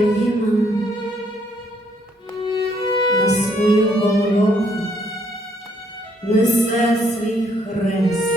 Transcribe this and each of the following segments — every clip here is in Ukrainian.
Україна на свою голову, несе свій хрест,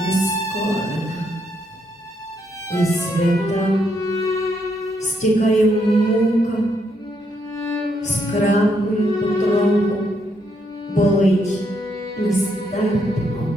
нескорена і свята, стікає мука, скрапує потроху, болить нестерпно,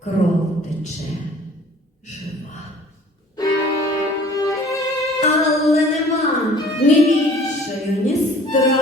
кров тече жива.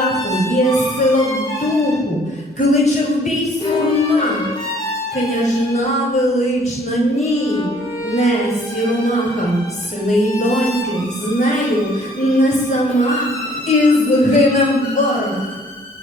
Страху, є сила духу, кличе в бій сурма. Княжна велична, ні, не сіромаха, сини й доньки, з нею не сама, і згине ворог,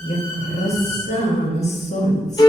як роса на сонці,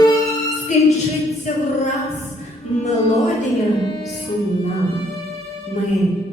скінчиться враз мелодія сумна. Ми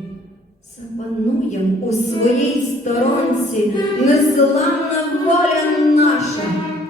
запануєм у своїй сторонці, незламна воля наша,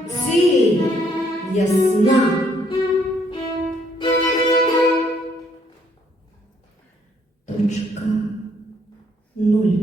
ціль ясна. Точка нуль.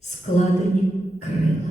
Складені крила,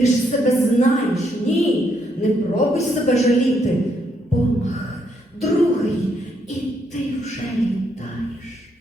ти ж себе знаєш, ні, не пробуй себе жаліти. Помах, другий, і ти вже літаєш,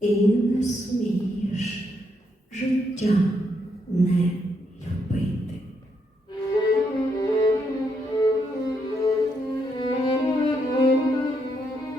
і не смієш життя не любити.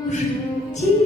В житті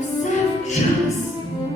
все вчасно.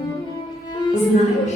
Знаєш,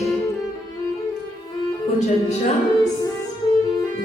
хоча час,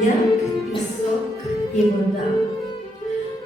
як пісок і вода,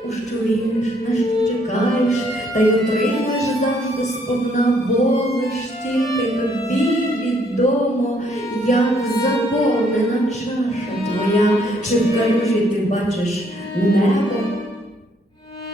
у що віриш, на що чекаєш, та й отримуєш завжди сповна болиш тільки тобі відомо, як заповнена чаша твоя, чи в калюжі ти бачиш небо.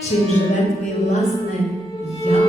Чим живе твоє власне я?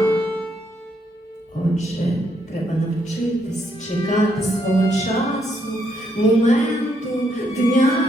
Отже, треба навчитись чекати свого часу, моменту, дня,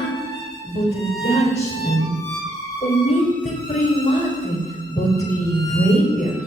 бути вдячним, уміти приймати, бо твій вибір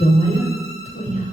доля твоя.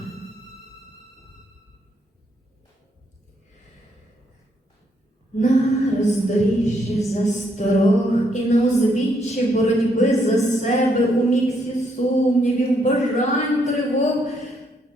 На роздоріжжі засторог і на узбіччі боротьби за себе у міксі сумнівів, бажань, тривог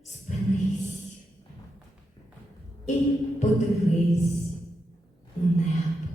спинись і подивись у небо.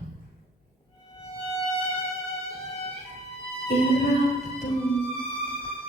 І раптом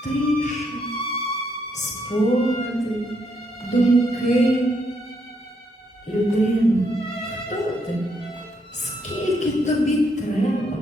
тиша, спогади, думки, людина. Хто ти? Скільки тобі треба?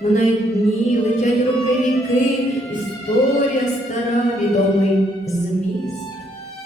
Минають дні, летять роки віки, історія стара, відомий зміст,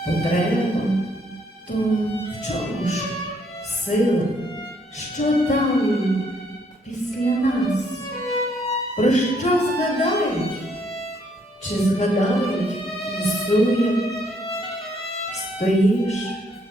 потреба. То в чому ж сила? Що там? Про що згадають? Чи згадають всує? Стоїш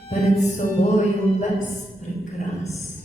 перед собою без прикрас,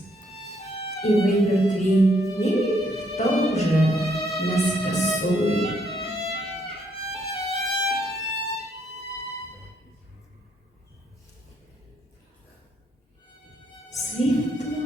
і вибір твій ніхто вже не скасує. Світло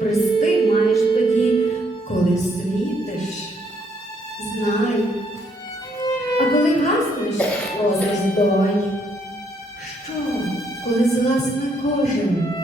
брести маєш тоді, коли світиш, знай. А коли гаснеш, доль. Що, коли згасне кожен?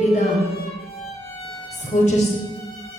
Біда, схочеш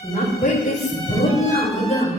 напитись брудна вода,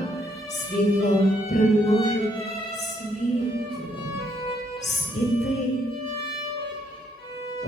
світло примножить світло, світи.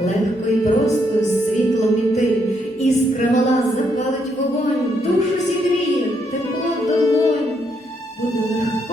Легко і просто світлом іти, іскра мала запалить вогонь, душу зігріє, тепло долонь, буде легкою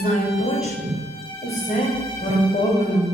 знаю точно, усе пораховано.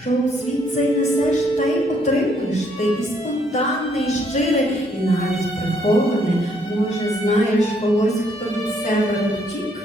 Що у світ цей несеш, та й отримуєш ти і спонтанне, і щире, і навіть приховане. Може, знаєш когось, хто від себе утік,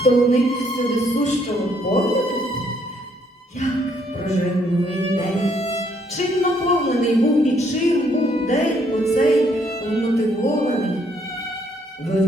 хто уник всюди сущого погляду? Як прожив новий день? Чим наповнений був і чим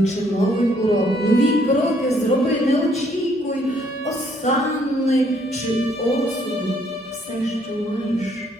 Вивчи новий урок, нові кроки зроби, не очікуй осанни чи осуду. Все, що маєш,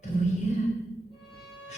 твоє,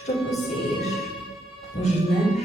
що посієш, пожнеш.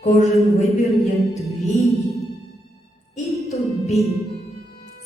Кожен вибір є твій і тобі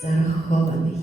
зарахований.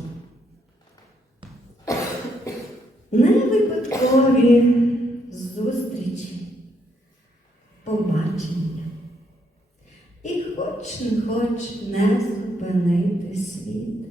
Не випадкові зустрічі, побачення. І хоч не зупинити світ,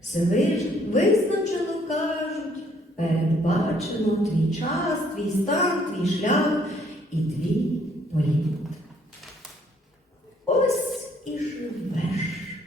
все виж- визначено кажуть, передбачено твій час, твій стан, твій шлях і твій політ. Ось і живеш,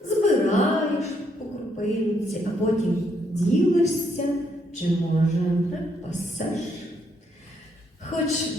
збираєш по крупинці, а потім ділишся, чи може припасеш.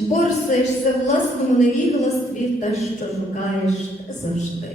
Борсаєшся в власному невігластві, та що шукаєш, завжди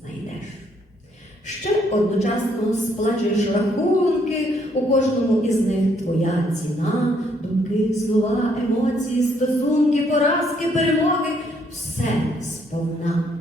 знайдеш. Ще одночасно сплачуєш рахунки, у кожному із них твоя ціна, думки, слова, емоції, стосунки, поразки, перемоги все сповна.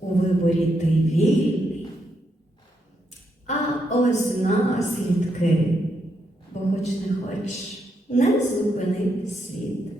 У виборі ти вільний. А ось наслідки, бо хоч не хоч не зупинити світ.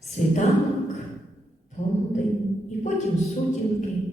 Світанок, полдень і потім сутінки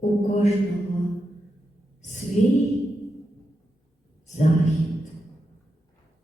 у кожного свій захід,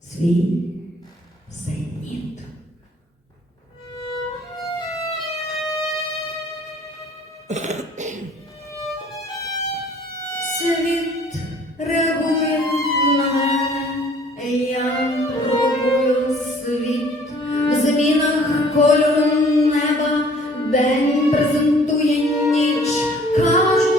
свій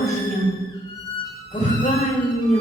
справжнє кохання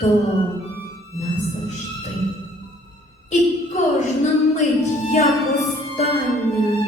то назавжди. І кожна мить як остання,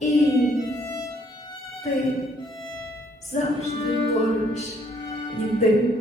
і ти завжди поруч йди.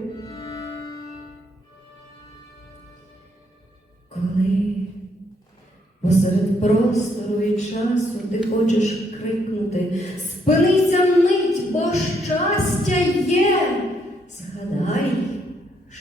Коли Посеред простору і часу ти хочеш крикнути Спинися мить, бо щастя є. Згадай,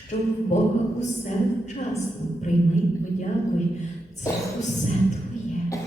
що в Бога усе вчасно. Прийми подякуй, це усе твоє.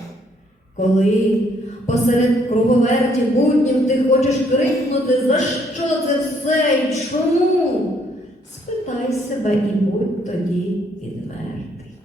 Коли посеред круговерті буднів ти хочеш крикнути, за що це все і чому? Спитай себе і будь тоді відвертий.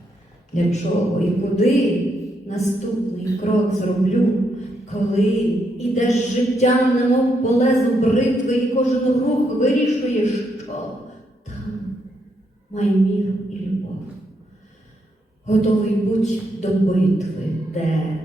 Для чого і куди наступний крок зроблю, коли ідеш життям, немов по лезу бритви, і кожен рух вирішує, що там має мір і любов. Готовий будь до битви, де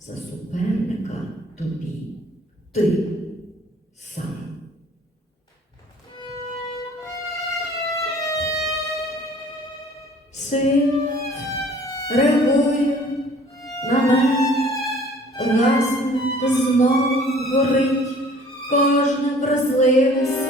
за суперника тобі ти сам. Світ реагує на мене, гасне знову горить, кожне вразливе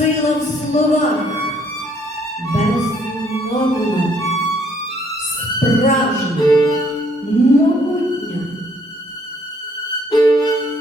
сила в словах, безмовна, справжня, могутня,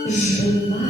жива.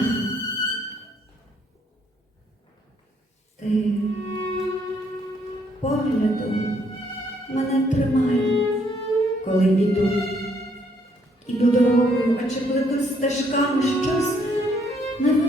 Ти поглядом мене тримай, коли йду, іду дорогою, а чи плету стежками щось не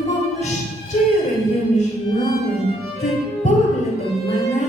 нами. Ти поглядом мене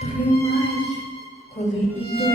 тримай, коли іду.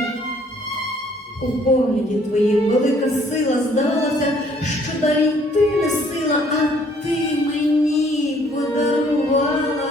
У погляді твоїм велика сила, здавалося, що далі йти не сила, а ти мені подарувала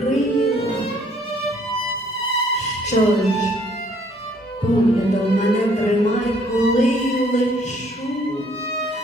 крила. Що ж, поглядом мене тримай, коли лечу,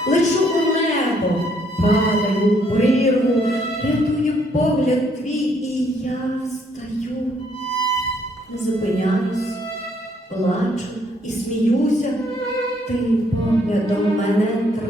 лечу у небо, падаю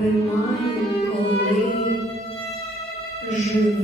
мене тримай, коли живу.